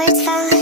Words fall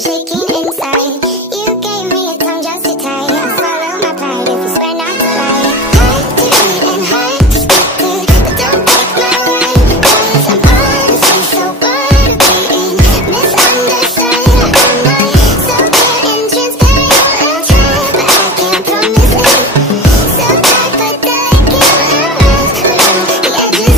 I'm taking